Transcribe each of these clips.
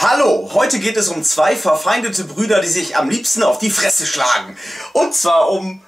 Hallo, heute geht es um zwei verfeindete Brüder, die sich am liebsten auf die Fresse schlagen. Und zwar um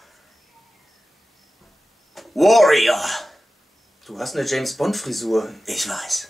Warrior. Du hast eine James Bond Frisur. Ich weiß.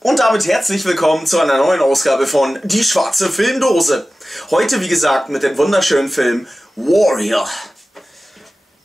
Und damit herzlich willkommen zu einer neuen Ausgabe von Die schwarze Filmdose. Heute, wie gesagt, mit dem wunderschönen Film Warrior.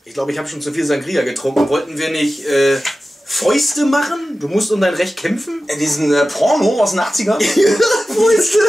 Ich glaube, ich habe schon zu viel Sangria getrunken. Wollten wir nicht äh, Fäuste machen? Du musst um dein Recht kämpfen? In diesen äh, Porno aus den 80ern? Fäuste!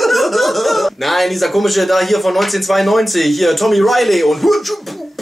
Nein, dieser komische da hier von 1992. Hier, Tommy Riley und...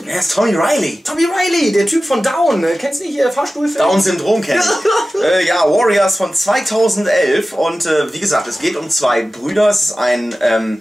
Er ist Tommy Riley. Tommy Riley, der Typ von Down. Äh, Kennst du nicht hier Fahrstuhlfilm? Down-Syndrom kennen. äh, ja, Warriors von 2011 und äh, wie gesagt, es geht um zwei Brüder. Es ist ein, ähm,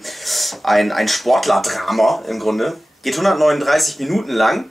ein, ein Sportler-Drama im Grunde. Geht 139 Minuten lang.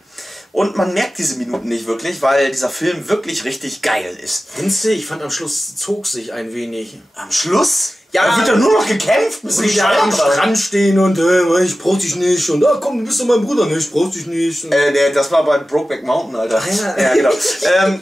Und man merkt diese Minuten nicht wirklich, weil dieser Film wirklich richtig geil ist. Findest du? Ich fand am Schluss zog sich ein wenig. Am Schluss? Ja, da wird doch nur noch gekämpft. Und die da am? Strand stehen und äh, ich brauch dich nicht und ah komm, du bist doch mein Bruder, ne, ich brauch dich nicht. Äh, der, das war bei Brokeback Mountain, Alter. Ah, ja. ja genau. ähm,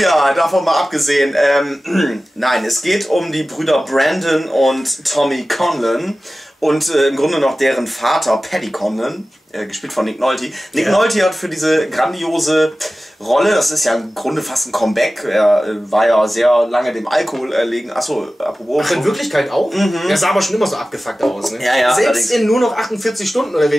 ja, davon mal abgesehen. Ähm, nein, es geht um die Brüder Brandon und Tommy Conlon und äh, im Grunde noch deren Vater Paddy Conlon, äh, gespielt von Nick Nolte. Nick Ja. Nolte hat für diese grandiose Rolle, das ist ja im Grunde fast ein Comeback, er äh, war ja sehr lange dem Alkohol erlegen. Achso, apropos. Ach, in Wirklichkeit auch? Der sah aber schon immer so abgefuckt aus, ne? Mhm. Ja, ja, Selbst allerdings. in nur noch 48 Stunden oder wie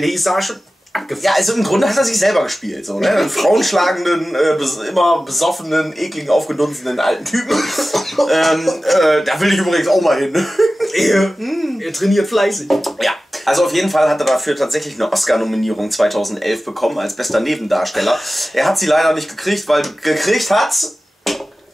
hieß, sah er schon abgefuckt. Ja, also im Grunde hat er sich selber gespielt. So, ne? Einen frauenschlagenden, äh, bes immer besoffenen, ekligen, aufgedunsenen alten Typen. ähm, äh, da will ich übrigens auch mal hin. Er, er trainiert fleißig. ja. Also auf jeden Fall hat er dafür tatsächlich eine Oscar-Nominierung 2011 bekommen als bester Nebendarsteller. Er hat sie leider nicht gekriegt, weil gekriegt hat's.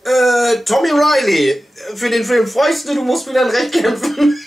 Äh, Tommy Riley, für den Film freust du, du musst wieder ein Recht kämpfen.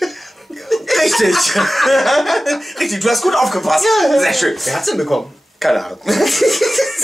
Richtig. Richtig, du hast gut aufgepasst. Sehr schön. Wer hat's denn bekommen? Keine Ahnung.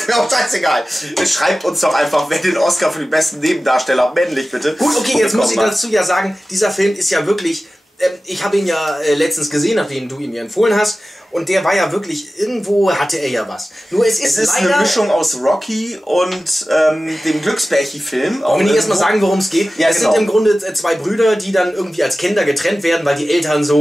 ist mir auch scheißegal. Schreibt uns doch einfach, wer den Oscar für den besten Nebendarsteller männlich bitte. Gut, okay, jetzt muss ich dazu ja sagen, dieser Film ist ja wirklich. Ähm, ich habe ihn ja äh, letztens gesehen, nachdem du ihn mir empfohlen hast. Und der war ja wirklich, irgendwo hatte er ja was. Nur es ist, Es ist eine Mischung aus Rocky und ähm, dem Glücksbärchi-Film. Wollen wir nicht erstmal sagen, worum es geht? Ja, es genau. sind im Grunde äh, zwei Brüder, die dann irgendwie als Kinder getrennt werden, weil die Eltern so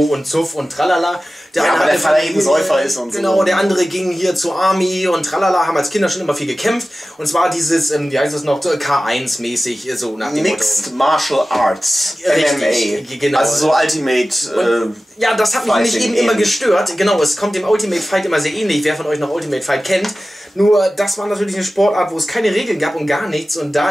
und Zuff und tralala. Der Ja, eine weil der Vater eben Säufer ist und so. Genau, der andere ging hier zur Army und tralala, haben als Kinder schon immer viel gekämpft. Und zwar dieses, ähm, wie heißt das noch, K1-mäßig, äh, so nach dem Mixed Martial Arts, Richtig, MMA. genau. Also so Ultimate. Äh, Motto. Ja, das hat mich nicht eben immer gestört. Genau, es kommt dem Ultimate Fight immer sehr ähnlich, wer von euch noch Ultimate Fight kennt. Nur, das war natürlich eine Sportart, wo es keine Regeln gab und gar nichts. Und da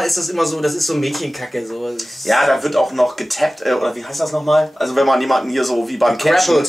ist es immer so, das ist so Mädchenkacke. So. ja, da wird auch noch getappt, äh, oder wie heißt das nochmal? Also wenn man jemanden hier so wie beim Catchen,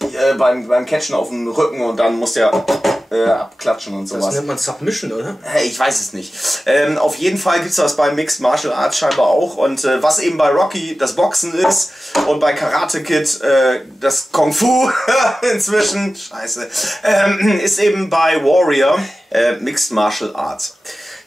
äh, beim, beim Catchen auf den Rücken und dann muss der äh, abklatschen und Das sowas. nennt man Submission, oder? Ich weiß es nicht. Ähm, auf jeden Fall gibt es das bei Mixed Martial Arts scheinbar auch. Und äh, was eben bei Rocky das Boxen ist und bei Karate Kid äh, das Kung Fu inzwischen, scheiße, ähm, ist eben bei Warrior äh, Mixed Martial Arts.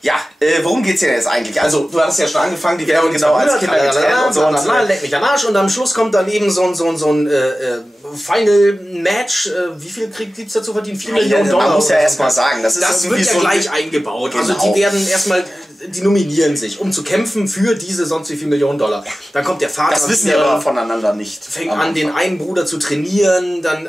Ja, äh, worum geht's denn jetzt eigentlich? Also, du hattest ja schon angefangen, die werden genau als Kinder und so. Und, äh, leck mich am Arsch und am Schluss kommt dann eben so ein, so ein, so ein äh, äh, Final Match. Äh, wie viel kriegt gibt's dazu verdient? 4 Nein, Millionen man Dollar. muss ja oder erst mal so. sagen, das ist das wird ja so gleich eingebaut. Also Genau. die werden erstmal, die nominieren sich, um zu kämpfen für diese sonst wie viel Millionen Dollar. Dann kommt der Vater. das wissen wieder, aber voneinander nicht. fängt an, den einen Bruder zu trainieren, dann,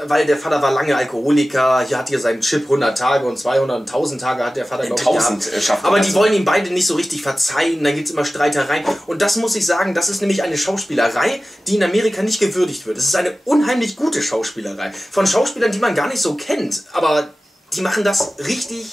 weil der Vater war lange Alkoholiker, hier hat hier seinen Chip 100 Tage und 200 und 1000 Tage hat der Vater, glaube ich, 1000 gehabt. schafft er Aber also. die wollen ihm beide nicht so richtig verzeihen, dann gibt es immer Streitereien. Und das muss ich sagen, das ist nämlich eine Schauspielerei, die in Amerika nicht gewürdigt wird. Es ist eine unheimlich gute Schauspielerei. Von Schauspielern, die man gar nicht so kennt, aber die machen das richtig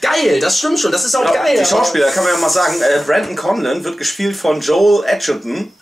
geil. Das stimmt schon, das ist auch Ja, geil. die Schauspieler, kann man ja mal sagen, äh, Brandon Conlon wird gespielt von Joel Edgerton.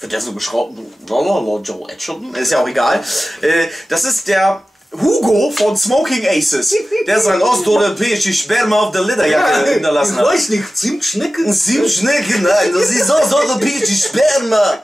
Wird der so geschraubt? Joel Edgerton? Ist ja auch egal. Äh, das ist der Hugo von Smoking Aces, der sein osteuropäische Sperma auf der Lederjacke hinterlassen hat. weiß nicht, Zimtschnecken? Sieben Schnecken, nein, das ist osteuropäische Sperma.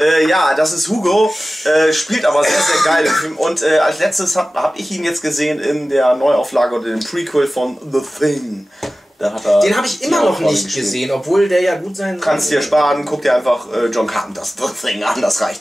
Äh, ja, das ist Hugo, äh, spielt aber sehr, sehr geil im Film. Und äh, als letztes habe hab ich ihn jetzt gesehen in der Neuauflage oder dem Prequel von The Thing. Da hat er Den habe ich immer noch nicht gespielt. gesehen, obwohl der ja gut sein Kannst dir sparen, guck dir einfach äh, John Carpenters The Thing an, das reicht.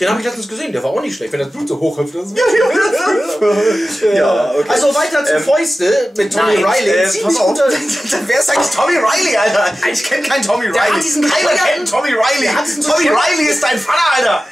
Den habe ich letztens gesehen, der war auch nicht schlecht, wenn das Blut so hoch hüpft. Das Ja, okay. Also weiter zu Ähm, Fäuste mit Tommy Nein, Riley. Äh, Ziemlich guter- Wer ist eigentlich Tommy Riley, Alter? Ich kenne keinen Tommy Der Riley. hat diesen Keiner kennt Tommy Riley. Tommy Riley ist dein Vater, Alter.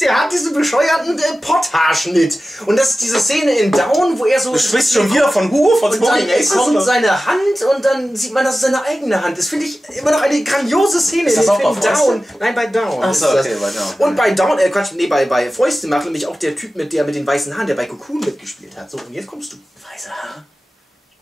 Der hat diesen bescheuerten äh, Potthaarschnitt. Und das ist diese Szene in Down, wo er so. Du sprichst schon wieder von Hugo, von Smoking Aces. in oder? seine Hand und dann sieht man, dass es seine eigene Hand ist. Finde ich immer noch eine grandiose Szene Ist das auch bei? Down. Nein, bei Down. Ach ist so, das. okay, bei Down. Und bei Down, äh, Quatsch, nee, bei, bei Fäuste macht nämlich auch der Typ mit der mit den weißen Haaren, der bei Cocoon mitgespielt hat. So, und jetzt kommst du. Weiße Haare?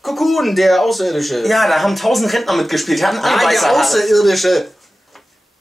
Cocoon, der Außerirdische. Ja, da haben tausend Rentner mitgespielt. Die hatten alle Nein, weiße der. Außerirdische.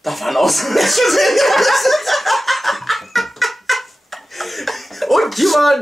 Da waren Außerirdische.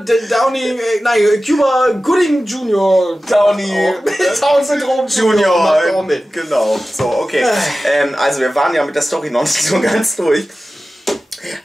Downey, äh, nein, Cuba Gooding Jr. Downey Down-Syndrom Junior. Auch mit. Genau. So, okay. Ähm, also wir waren ja mit der Story noch nicht so ganz durch.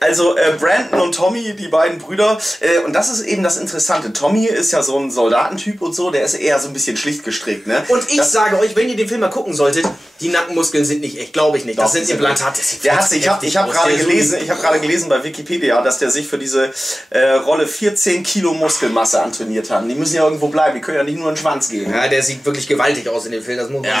Also äh, Brandon und Tommy, die beiden Brüder, äh, und das ist eben das Interessante. Tommy ist ja so ein Soldatentyp und so, der ist eher so ein bisschen schlicht gestrickt, ne? Und ich das, sage euch, wenn ihr den Film mal gucken solltet, die Nackenmuskeln sind nicht echt, glaube ich nicht. das Doch, sind die sind Implantate. Das Der hat, ich habe hab gerade gelesen, so- ich habe gerade gelesen bei Wikipedia, dass der sich für diese äh, Rolle 14 Kilo Muskelmasse antrainiert hat. Die müssen ja irgendwo bleiben, die können ja nicht nur einen Schwanz geben. Ja, der sieht wirklich gewaltig aus in dem Film, das muss man Ja,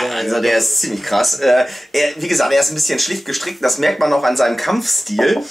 sagen. also der ist ziemlich krass. Äh, er, wie gesagt, er ist ein bisschen schlicht gestrickt, das merkt man auch an seinem Kampfstil.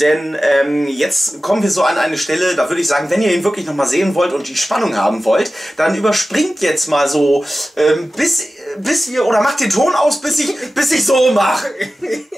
Denn ähm, jetzt kommen wir so an eine Stelle, da würde ich sagen, wenn ihr ihn wirklich nochmal sehen wollt und die Spannung haben wollt, dann überspringt jetzt mal so ähm, bis, bis wir, oder macht den Ton aus, bis ich, bis ich so mache.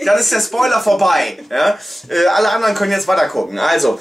Dann ist der Spoiler vorbei. Ja? Äh, alle anderen können jetzt weiter gucken. Also,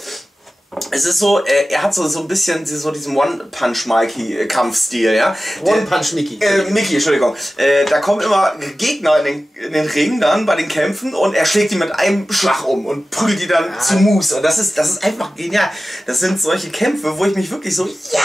es ist so, äh, er hat so, so ein bisschen so diesen One-Punch-Mikey-Kampfstil, ja. One Der- Punch Mickey. äh, Mickey, Entschuldigung. Äh, da kommen immer Gegner in den, in den Ring dann bei den Kämpfen und er schlägt die mit einem Schlag um und prügelt die dann zu Mus. Und das ist, das ist einfach genial. Das sind solche Kämpfe, wo ich mich wirklich so, ja!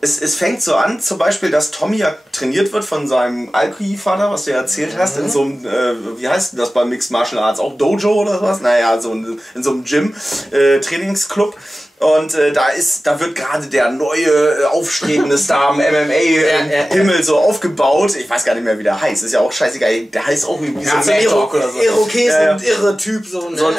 Es, es fängt so an, zum Beispiel, dass Tommy ja trainiert wird von seinem Alki-Vater, was du ja erzählt hast, in so einem, äh, wie heißt denn das bei Mixed Martial Arts? Auch Dojo oder was? Naja, so ein, in so einem Gym, äh, Trainingsclub. Und äh, da ist, da wird gerade der neue äh, aufstrebende Star im MMA-Himmel so aufgebaut. Ich weiß gar nicht mehr, wie der heißt. Ist ja auch scheißegal. Der heißt auch irgendwie ja, so ein Iro oder so. Irokesen, ja. ein irre Typ. So, ne? So ein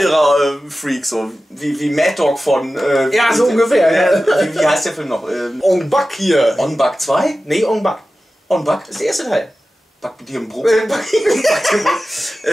irrer äh, Freak, so wie, wie Mad Dog von. Äh, Ja, so ungefähr, ja. Wie, wie heißt der Film noch? Ähm, Ong Bak hier. On Bug 2? Nee, Ong Bak. On Bug? Das ist der erste Teil. Äh,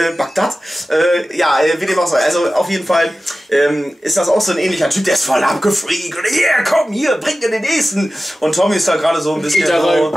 äh, Bagdad. Äh, ja, äh, wie dem auch sei. Also auf jeden Fall ähm, ist das auch so ein ähnlicher Typ, der ist voll abgefreakt. Und hier, komm, hier, bring dir den nächsten. Und Tommy ist da gerade so ein bisschen so,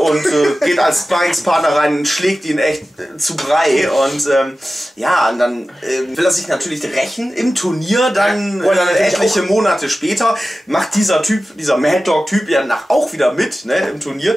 und geht als Sparringspartner rein und schlägt ihn echt zu Brei. Und ähm, ja, und dann äh, will er sich natürlich rächen im Turnier. Dann Ja, natürlich etliche Monate später macht dieser Typ, dieser Mad Dog Typ ja nach auch wieder mit ne, im Turnier.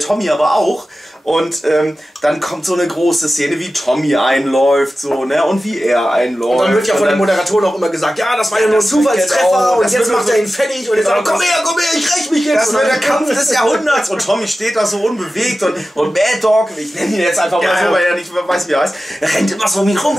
Tommy aber auch. Und ähm, dann kommt so eine große Szene, wie Tommy einläuft, so, ne? Und wie er einläuft. Und dann wird ja von den Moderatoren auch immer gesagt, ja, das war ja nur ein Zufallstreffer und jetzt macht so- er ihn fertig und jetzt sagt er, komm her, komm her, ich räch mich jetzt. Das dann- der Kampf des Jahrhunderts und Tommy steht da so unbewegt und, und Mad Dog, ich nenne ihn jetzt einfach mal Ja, so, weil er nicht weiß, wie er heißt, rennt immer so um ihn rum.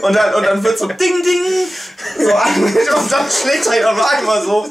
Und dann, und dann wird so Ding Ding so an und dann schlägt er ihn auf einmal so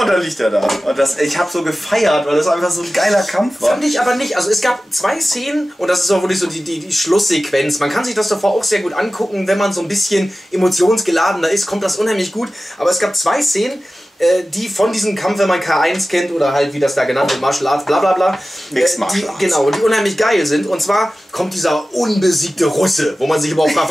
und dann liegt er da. Und das, ich habe so gefeiert, weil das einfach so ein geiler Kampf war. Fand ich aber nicht. Also es gab zwei Szenen und das ist auch wirklich so die, die, die Schlusssequenz. Man kann sich das davor auch sehr gut angucken, wenn man so ein bisschen emotionsgeladener ist, kommt das unheimlich gut. Aber es gab zwei Szenen, äh, die von diesem Kampf, wenn man K1 kennt oder halt wie das da genannt wird, Martial Arts, bla bla bla. Mixed äh, Martial die, Arts. Genau, die unheimlich geil sind. Und zwar kommt dieser unbesiegte Russe, wo man sich überhaupt fragt,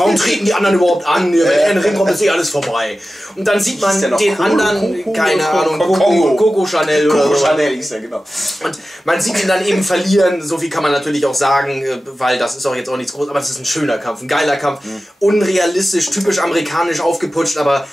warum treten die anderen überhaupt an? Wenn er in den Ring kommt, ist eh alles vorbei. Und dann sieht man der den Coco- anderen, Coco- keine Coco- Ahnung, Coco- Coco, Chanel oder Coco so. Chanel hieß er, genau. Und man sieht ihn dann eben verlieren, so viel kann man natürlich auch sagen, äh, weil das ist auch jetzt auch nichts groß, aber es ist ein schöner Kampf, ein geiler Kampf, unrealistisch, typisch amerikanisch aufgeputscht, aber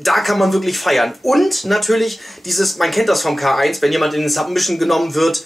da kann man wirklich feiern. Und natürlich dieses, man kennt das vom K1, wenn jemand in den Submission genommen wird,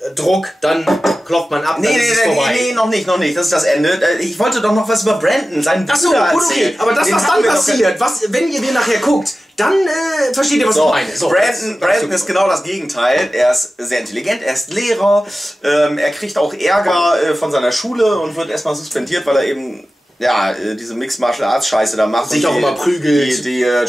äh, Druck, dann klopft man ab, Nee, nee, nee, nee, nee, noch nicht, noch nicht. Das ist das Ende. Äh, Ich wollte doch noch was über Brandon, seinen Bruder gut, okay. Aber das, was dann passiert, was, wenn ihr den nachher guckt, dann äh, versteht ihr, was So, ich meine. So, Brandon, Brandon ist genau das Gegenteil. Er ist sehr intelligent, er ist Lehrer, ähm, er kriegt auch Ärger äh, von seiner Schule und wird erstmal suspendiert, weil er eben ja, äh, diese Mixed Martial Arts Scheiße da macht. Sich auch immer prügelt. Die, die äh,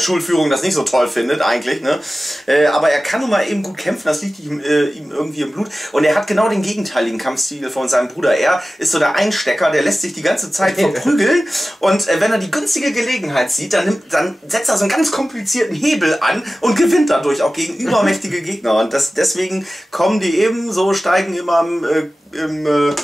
Schulführung das nicht so toll findet eigentlich, ne? Äh, aber er kann nun mal eben gut kämpfen, das liegt ihm, ihm irgendwie im Blut. Und er hat genau den gegenteiligen Kampfstil von seinem Bruder. Er ist so der Einstecker, der lässt sich die ganze Zeit verprügeln. und wenn er die günstige Gelegenheit sieht, dann, nimmt, dann setzt er so einen ganz komplizierten Hebel an und gewinnt dadurch auch gegen übermächtige Gegner. Und das, deswegen kommen die eben so, steigen immer im, äh, im äh,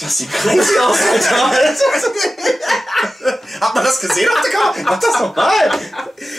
das sieht crazy aus, Alter. Hat man das gesehen auf der Kamera? Mach das nochmal.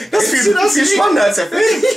Das ist viel, das viel spannender als der Film.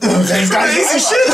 Das ist crazy shit.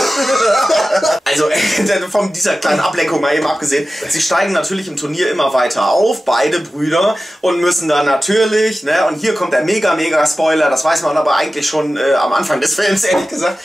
Also von dieser kleinen Ablenkung mal eben abgesehen, sie steigen natürlich im Turnier immer weiter auf, beide Brüder, und müssen dann natürlich, ne, und hier kommt der mega, mega Spoiler, das weiß man aber eigentlich schon äh, am Anfang des Films, ehrlich gesagt,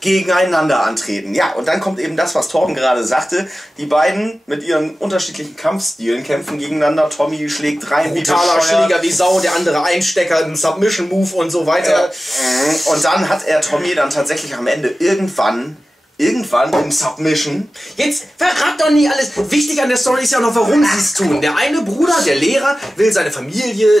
gegeneinander antreten. Ja, und dann kommt eben das, was Torben gerade sagte. Die beiden mit ihren unterschiedlichen Kampfstilen kämpfen gegeneinander. Tommy schlägt rein Brutaler Schläger wie Sau, der andere Einstecker im Submission-Move und so weiter. Ja. Und dann hat er Tommy dann tatsächlich am Ende irgendwann irgendwann im Submission. Jetzt verrat doch nie alles. Wichtig an der Story ist ja noch, warum sie es tun. Der eine Bruder, der Lehrer, will seine Familie,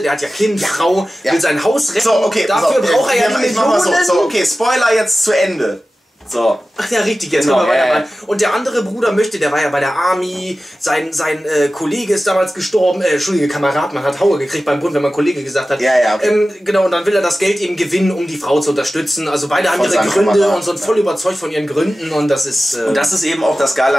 der hat ja Kind, ja. Frau, ja. will sein Haus retten. So, okay, Dafür so, braucht er ja die Millionen. So, so, okay, Spoiler jetzt zu Ende. So. Ach ja, richtig, jetzt genau, können wir weiter. Äh. Und der andere Bruder möchte, der war ja bei der Army, sein, sein äh, Kollege ist damals gestorben, äh, Entschuldige, Kamerad, man hat Haue gekriegt beim Bund, wenn man Kollege gesagt hat. Ja, ja. Okay. Ähm, genau, und dann will er das Geld eben gewinnen, um die Frau zu unterstützen. Also beide haben ihre Gründe Kamerad, und sind voll überzeugt von ihren Gründen und das ist... Äh und das ist eben auch das Geile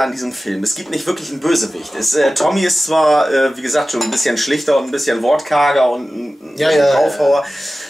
an diesem Film. Es gibt nicht wirklich einen Bösewicht. Es, äh, Tommy ist zwar, äh, wie gesagt, schon ein bisschen schlichter und ein bisschen wortkarger und ein, ja, ja, Draufhauer.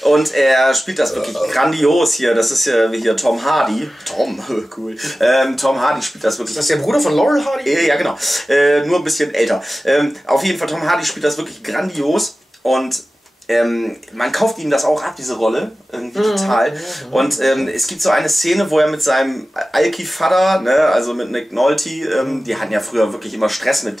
Und er spielt das wirklich grandios hier. Das ist ja wie hier Tom Hardy. Tom, cool. Ähm, Tom Hardy spielt das wirklich. Ist das der Bruder von Laurel Hardy? Äh, ja, genau. Äh, nur ein bisschen älter. Ähm, auf jeden Fall, Tom Hardy spielt das wirklich grandios. Und ähm, man kauft ihm das auch ab, diese Rolle, irgendwie mhm. total. Und ähm, es gibt so eine Szene, wo er mit seinem Alki-Vater, ne, also mit Nick Nolte, ähm, die hatten ja früher wirklich immer Stress mit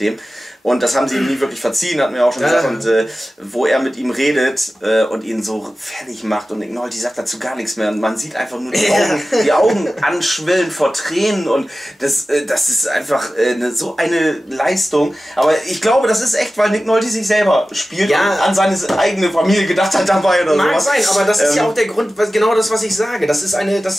dem. Und das haben sie ihm nie wirklich verziehen, hatten wir auch schon ja. gesagt. Und äh, wo er mit ihm redet äh, und ihn so fertig macht und Nick Nolte sagt dazu gar nichts mehr. Und man sieht einfach nur die Augen, die Augen anschwillen vor Tränen. Und das, äh, das ist einfach äh, ne, so eine Leistung. Aber ich glaube, das ist echt, weil Nick Nolte sich selber spielt ja. und an seine eigene Familie gedacht hat dabei oder Mag sowas. sein, aber das ist ähm, ja auch der Grund, was, genau das, was ich sage. Das ist eine, das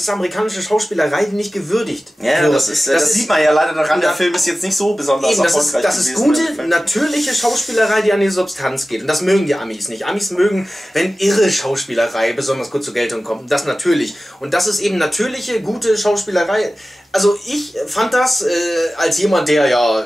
ist amerikanische Schauspielerei, die nicht gewürdigt Ja, wird. das, ist, das, das ist, sieht man ja leider daran. Der Film ist jetzt nicht so besonders eben, das erfolgreich ist, das ist gute, natürliche Schauspielerei, die an die Substanz geht. Und das mögen die Amis nicht. Amis mögen, wenn irre Schauspielerei besonders gut zur Geltung kommt. Das natürlich. Und das ist eben natürliche, gute Schauspielerei. Also ich fand das äh, als jemand, der ja äh,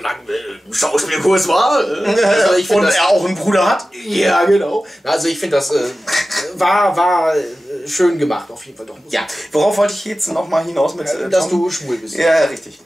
lang äh, Schauspielkurs war. Äh, also und das, er auch einen Bruder hat. Ja, genau. Also ich finde das äh, war, war schön gemacht, auf jeden Fall doch. Ja, worauf wollte ich jetzt nochmal hinaus mit... Äh, dass du schwul bist. Ja, richtig.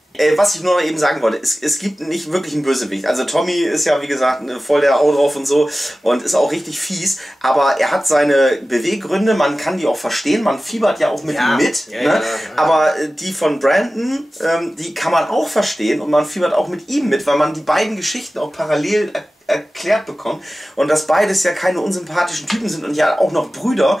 Äh, was ich nur noch eben sagen wollte, es, es gibt nicht wirklich einen Bösewicht. Also Tommy ist ja, wie gesagt, ne, voll der Hau drauf und so und ist auch richtig fies, aber er hat seine Beweggründe, man kann die auch verstehen, man fiebert ja auch mit ja. ihm mit. Ja, ne? ja, aber äh, die von Brandon, ähm, die kann man auch verstehen und man fiebert auch mit ihm mit, weil man die beiden Geschichten auch parallel er erklärt bekommt und dass beides ja keine unsympathischen Typen sind und ja auch noch Brüder.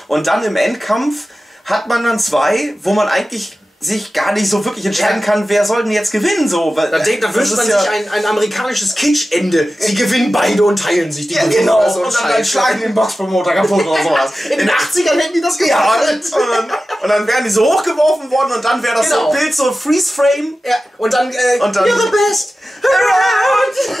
Und dann im Endkampf hat man dann zwei, wo man eigentlich sich gar nicht so wirklich entscheiden kann, wer soll denn jetzt gewinnen. So. Weil, da, denkt, da wünscht man ja sich ein, ein amerikanisches Kitsch-Ende. Sie gewinnen beide und teilen sich die ja, genau. und, und dann, dann schlagen den Boxpromoter kaputt oder sowas. In den 80ern hätten die das gemacht. Ja, und, dann, und dann wären die so hochgeworfen worden und dann wäre das genau. so ein Bild, so Freeze-Frame. Ja, und dann, äh, und dann You're the best around.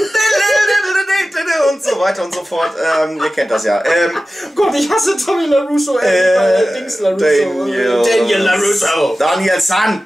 und so weiter und so fort. Ähm, ihr kennt das ja. Ähm, Gott, ich hasse Tommy LaRusso. Äh, äh, Dings LaRusso. Daniel, Daniel LaRusso. Daniel San.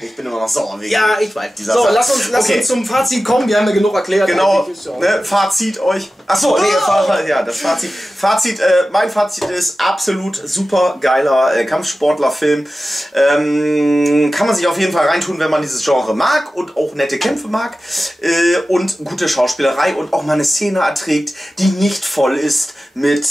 Ich bin immer noch sauer wegen Ja, ich weiß. Dieser so, lass, uns, lass okay. uns zum Fazit kommen. Wir haben ja genug erklärt. Genau. Ne, Fazit euch. Achso, nee, ah! ja, das Fazit. Fazit, äh, mein Fazit ist absolut super geiler äh, Kampfsportlerfilm. Ähm, kann man sich auf jeden Fall reintun, wenn man dieses Genre mag und auch nette Kämpfe mag. Äh, und gute Schauspielerei und auch mal eine Szene erträgt, die nicht voll ist mit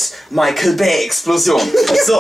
Michael Bay Explosion. so,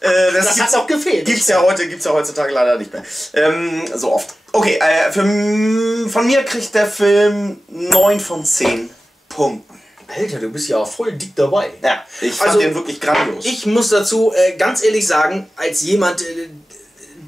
äh, das, das hat auch gefehlt. Gibt's ja heute, gibt's ja heutzutage leider nicht mehr. Ähm, so oft. Okay, äh, für, von mir kriegt der Film 9 von 10 Punkten. Alter, du bist ja auch voll dick dabei. Ja, ich fand also, den wirklich grandios. Ich muss dazu äh, ganz ehrlich sagen, als jemand, äh,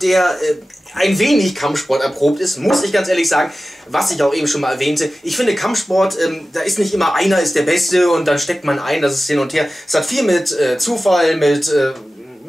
der äh, ein wenig Kampfsport erprobt ist, muss ich ganz ehrlich sagen, was ich auch eben schon mal erwähnte. Ich finde Kampfsport, ähm, da ist nicht immer einer ist der Beste und dann steckt man ein, das ist hin und her. Es hat viel mit äh, Zufall, mit äh,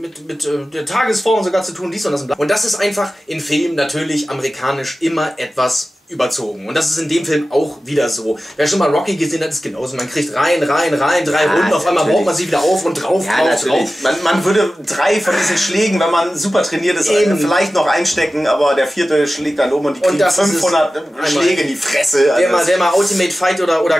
mit, mit äh, der Tagesform sogar zu tun, dies und das und das. Und das ist einfach in Filmen natürlich amerikanisch immer etwas überzogen. Und das ist in dem Film auch wieder so. Wer schon mal Rocky gesehen hat, ist genauso. Man kriegt rein, rein, rein, drei ja, Runden, auf einmal baut man sie wieder auf und drauf, ja, drauf, drauf. Man, man, würde drei von diesen Schlägen, wenn man super trainiert ist, Eben. vielleicht noch einstecken, aber der vierte schlägt dann um und die kriegen und 500 Schläge in die Fresse. Der, mal, der mal Ultimate Fight oder, oder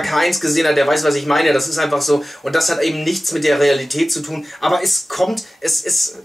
Keins gesehen hat, der weiß, was ich meine. Das ist einfach so. Und das hat eben nichts mit der Realität zu tun. Aber es kommt, es ist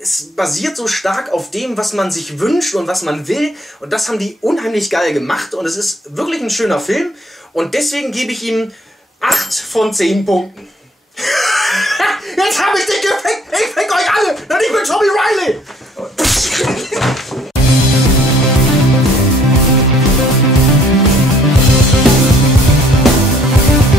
es basiert so stark auf dem, was man sich wünscht und was man will. Und das haben die unheimlich geil gemacht. Und es ist wirklich ein schöner Film. Und deswegen gebe ich ihm 8 von 10 Punkten. Jetzt habe ich dich gefickt! Ich fick euch alle! Und ich bin Tommy Riley!